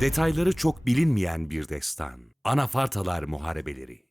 Detayları çok bilinmeyen bir destan. Anafartalar Muharebeleri.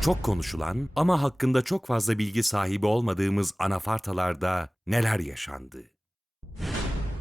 Çok konuşulan ama hakkında çok fazla bilgi sahibi olmadığımız anafartalarda neler yaşandı?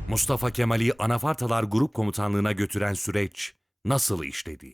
Mustafa Kemal'i Anafartalar Grup Komutanlığı'na götüren süreç nasıl işledi?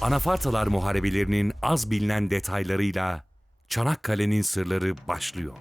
Anafartalar Muharebelerinin az bilinen detaylarıyla Çanakkale'nin sırları başlıyor.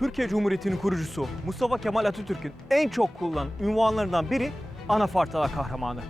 Türkiye Cumhuriyeti'nin kurucusu Mustafa Kemal Atatürk'ün en çok kullanılan ünvanlarından biri Anafartalar Kahramanı.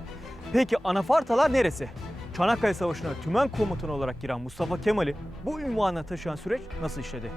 Peki Anafartalar neresi? Çanakkale Savaşı'na tümen komutanı olarak giren Mustafa Kemal'i bu ünvana taşıyan süreç nasıl işledi?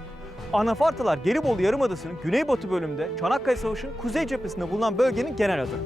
Anafartalar Gelibolu Yarımadası'nın güneybatı bölümünde Çanakkale Savaşı'nın kuzey cephesinde bulunan bölgenin genel adı.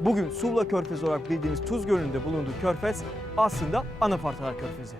Bugün Suvla Körfezi olarak bildiğimiz Tuz Gölü'nde bulunduğu körfez aslında Anafartalar Körfezi.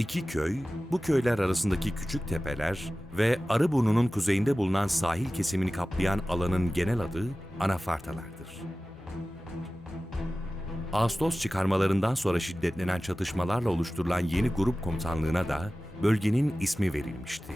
İki köy, bu köyler arasındaki küçük tepeler ve Arıburnu'nun kuzeyinde bulunan sahil kesimini kaplayan alanın genel adı Anafartalardır. Ağustos çıkarmalarından sonra şiddetlenen çatışmalarla oluşturulan yeni grup komutanlığına da bölgenin ismi verilmişti.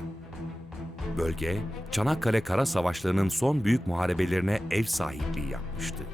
Bölge, Çanakkale Kara Savaşları'nın son büyük muharebelerine ev sahipliği yapmıştı.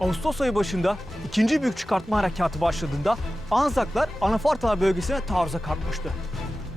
Ağustos ayı başında ikinci büyük çıkartma harekatı başladığında Anzaklar Anafartalar bölgesine taarruza kalkmıştı.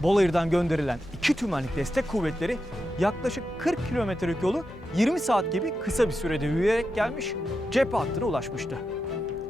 Bolayır'dan gönderilen iki tümenlik destek kuvvetleri yaklaşık 40 kilometrelik yolu 20 saat gibi kısa bir sürede yürüyerek gelmiş, cephe hattına ulaşmıştı.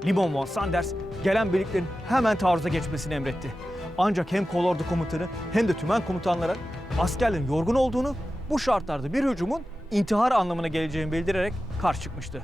Limon von Sanders gelen birliklerin hemen taarruza geçmesini emretti. Ancak hem kolordu komutanı hem de tümen komutanlara askerlerin yorgun olduğunu, bu şartlarda bir hücumun intihar anlamına geleceğini bildirerek karşı çıkmıştı.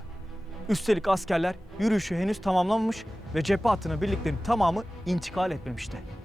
Üstelik askerler yürüyüşü henüz tamamlanmamış ve cephe hattına birliklerin tamamı intikal etmemişti. —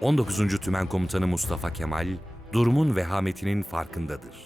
19. Tümen Komutanı Mustafa Kemal, durumun vehametinin farkındadır.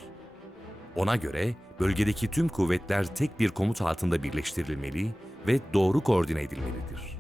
Ona göre bölgedeki tüm kuvvetler tek bir komut altında birleştirilmeli ve doğru koordine edilmelidir.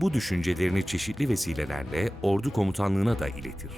Bu düşüncelerini çeşitli vesilelerle ordu komutanlığına da iletir.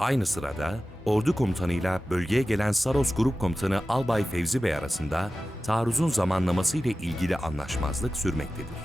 Aynı sırada ordu komutanıyla bölgeye gelen Saros Grup Komutanı Albay Fevzi Bey arasında taarruzun zamanlaması ile ilgili anlaşmazlık sürmektedir.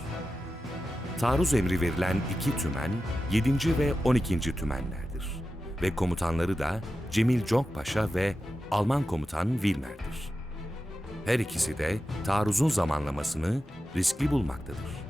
Taarruz emri verilen iki tümen 7. ve 12. tümenlerdir ve komutanları da Cemil Conk Paşa ve Alman komutan Wilmer'dir. Her ikisi de taarruzun zamanlamasını riskli bulmaktadır.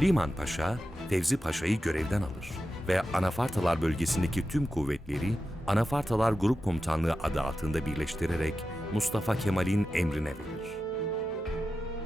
Liman Paşa, Fevzi Paşa'yı görevden alır ve Anafartalar bölgesindeki tüm kuvvetleri Anafartalar Grup Komutanlığı adı altında birleştirerek Mustafa Kemal'in emrine verir.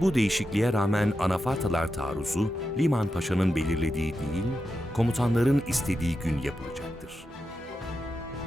Bu değişikliğe rağmen Anafartalar taarruzu Liman Paşa'nın belirlediği değil, komutanların istediği gün yapılacaktır.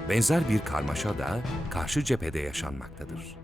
Benzer bir karmaşa da karşı cephede yaşanmaktadır.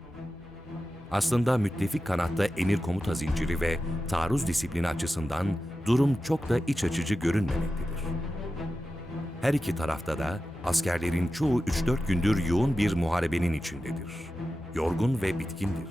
Aslında müttefik kanatta emir komuta zinciri ve taarruz disiplini açısından durum çok da iç açıcı görünmemektedir. Her iki tarafta da askerlerin çoğu 3-4 gündür yoğun bir muharebenin içindedir. Yorgun ve bitkindir.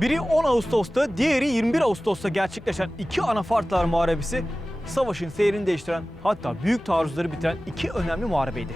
Biri 10 Ağustos'ta, diğeri 21 Ağustos'ta gerçekleşen iki Anafartalar Muharebesi, savaşın seyrini değiştiren hatta büyük taarruzları bitiren iki önemli muharebeydi.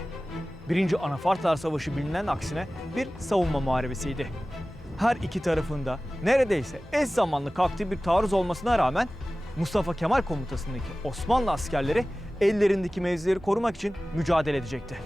Birinci Anafartalar Savaşı bilinen aksine bir savunma muharebesiydi. Her iki tarafında neredeyse eş zamanlı kalktığı bir taarruz olmasına rağmen Mustafa Kemal komutasındaki Osmanlı askerleri ellerindeki mevzileri korumak için mücadele edecekti.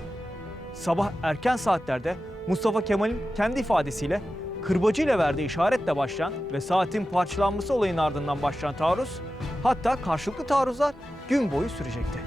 Sabah erken saatlerde Mustafa Kemal'in kendi ifadesiyle kırbacıyla verdiği işaretle başlayan ve saatin parçalanması olayının ardından başlayan taarruz, hatta karşılıklı taarruzlar gün boyu sürecekti.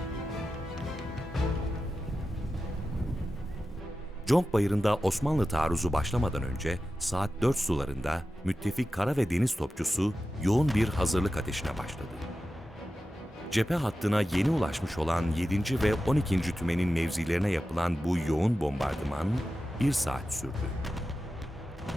Conk Bayırı'nda Osmanlı taarruzu başlamadan önce saat 4 sularında müttefik kara ve deniz topçusu yoğun bir hazırlık ateşine başladı. Cephe hattına yeni ulaşmış olan 7. ve 12. tümenin mevzilerine yapılan bu yoğun bombardıman bir saat sürdü.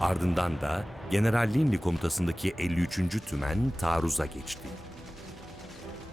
Ardından da General Linley komutasındaki 53. tümen taarruza geçti.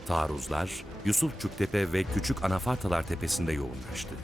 Taarruzlar Yusufçuktepe ve Küçük Anafartalar Tepesi'nde yoğunlaştı.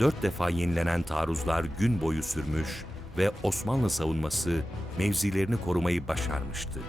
Dört defa yenilenen taarruzlar gün boyu sürmüş, ve Osmanlı savunması mevzilerini korumayı başarmıştı.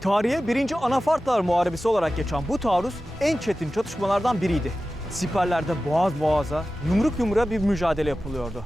Tarihe 1. Anafartalar Muharebesi olarak geçen bu taarruz en çetin çatışmalardan biriydi. Siperlerde boğaz boğaza, yumruk yumruğa bir mücadele yapılıyordu.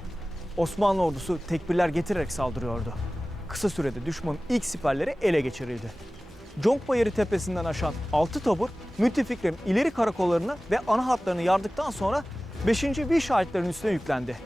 Osmanlı ordusu tekbirler getirerek saldırıyordu. Kısa sürede düşmanın ilk siperleri ele geçirildi. Conk Bayırı tepesinden aşan 6 tabur müttefiklerin ileri karakollarını ve ana hatlarını yardıktan sonra 5. bir şahitlerin üstüne yüklendi.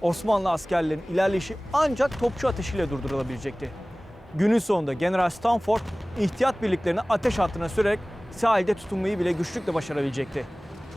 Osmanlı askerlerinin ilerleyişi ancak topçu ateşiyle durdurulabilecekti. Günün sonunda General Stanford ihtiyat birliklerini ateş hattına sürerek sahilde tutunmayı bile güçlükle başarabilecekti.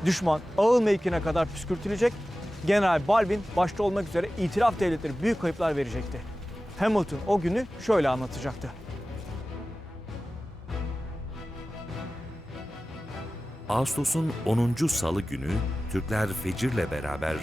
Düşman ağıl mevkine kadar püskürtülecek, General Balvin başta olmak üzere itiraf devletleri büyük kayıplar verecekti. Hamilton o günü şöyle anlatacaktı. Ağustos'un 10. salı günü Türkler Fecir'le beraber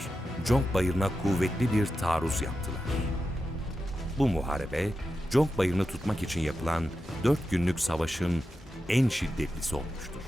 Conk Bayırı'na kuvvetli bir taarruz yaptılar. Bu muharebe, Conk Bayırı'nı tutmak için yapılan 4 günlük savaşın en şiddetlisi olmuştur.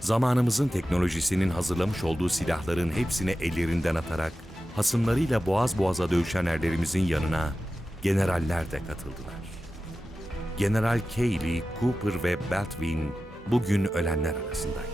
Zamanımızın teknolojisinin hazırlamış olduğu silahların hepsini ellerinden atarak hasımlarıyla boğaz boğaza dövüşen erlerimizin yanına generaller de katıldılar. General Cayley, Cooper ve Baldwin bugün ölenler arasındaydı.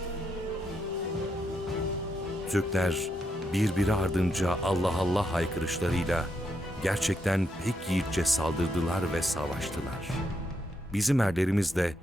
Türkler birbiri ardınca Allah Allah haykırışlarıyla gerçekten pek yiğitçe saldırdılar ve savaştılar. Bizim erlerimiz de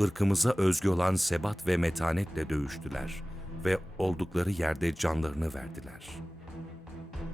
ırkımıza özgü olan sebat ve metanetle dövüştüler ve oldukları yerde canlarını verdiler.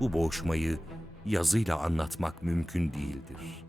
Bu boğuşmayı yazıyla anlatmak mümkün değildir.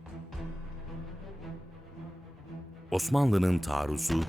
Osmanlı'nın taarruzu,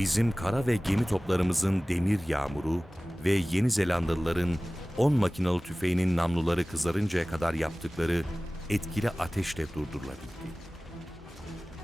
bizim kara ve gemi toplarımızın demir yağmuru ve Yeni Zelandalıların 10 makinalı tüfeğinin namluları kızarıncaya kadar yaptıkları etkili ateşle durdurulabildi.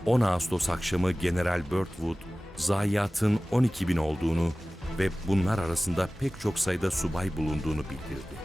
10 Ağustos akşamı General Birdwood, zayiatın 12 bin olduğunu ve bunlar arasında pek çok sayıda subay bulunduğunu bildirdi.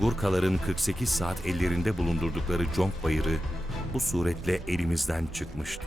Gurkaların 48 saat ellerinde bulundurdukları Conk Bayırı bu suretle elimizden çıkmıştı.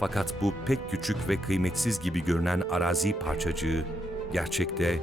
Fakat bu pek küçük ve kıymetsiz gibi görünen arazi parçacığı gerçekte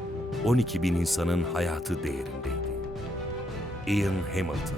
12 bin insanın hayatı değerindeydi. Ian Hamilton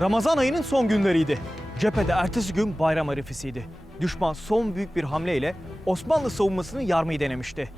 Ramazan ayının son günleriydi. Cephede ertesi gün bayram arifesiydi. Düşman son büyük bir hamleyle Osmanlı savunmasını yarmayı denemişti.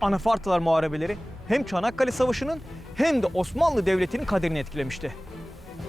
Anafartalar muharebeleri hem Çanakkale Savaşı'nın hem de Osmanlı Devleti'nin kaderini etkilemişti.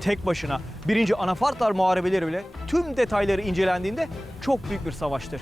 Tek başına 1. Anafartalar muharebeleri bile tüm detayları incelendiğinde çok büyük bir savaştır.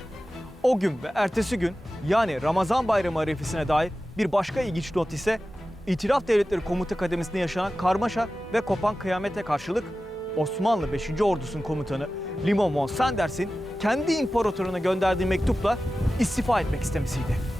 O gün ve ertesi gün yani Ramazan Bayramı arifesine dair bir başka ilginç not ise İtilaf Devletleri Komuta Kademesi'nde yaşanan karmaşa ve kopan kıyamete karşılık Osmanlı 5. Ordusu'nun komutanı Limon von Sanders'in kendi imparatoruna gönderdiği mektupla istifa etmek istemesiydi.